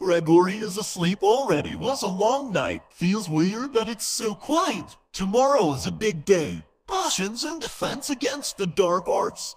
Gregory is asleep already. Was a long night. Feels weird that it's so quiet. Tomorrow is a big day. Potions in defense against the dark arts.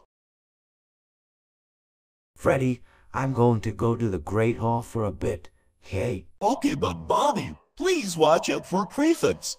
Freddy, I'm going to go to the Great Hall for a bit. Hey, Okay, but Bonnie, please watch out for prefects.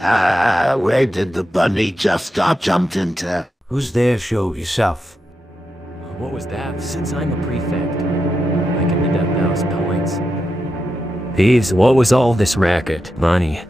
Ah, where did the bunny just stop jumped into? who's there? Show yourself. What was that? Since I'm a prefect, I can deduct those points. Thieves, what was all this racket? Bunny,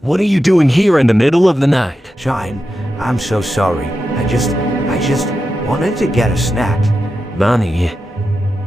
what are you doing here in the middle of the night? Shine, I'm so sorry. I just, I just wanted to get a snack. Bunny,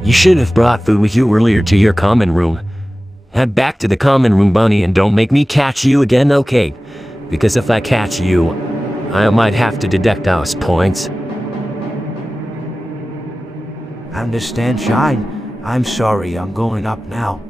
you should have brought food with you earlier to your common room. Head back to the common room, Bonnie, and don't make me catch you again, okay? Because if I catch you, I might have to deduct those points. Understand, Shine? I'm sorry, I'm going up now.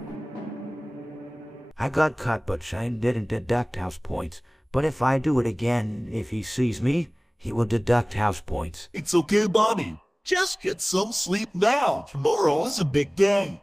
I got cut, but Shine didn't deduct house points. But if I do it again, if he sees me, he will deduct house points. It's okay, Bonnie. Just get some sleep now. Tomorrow is a big day.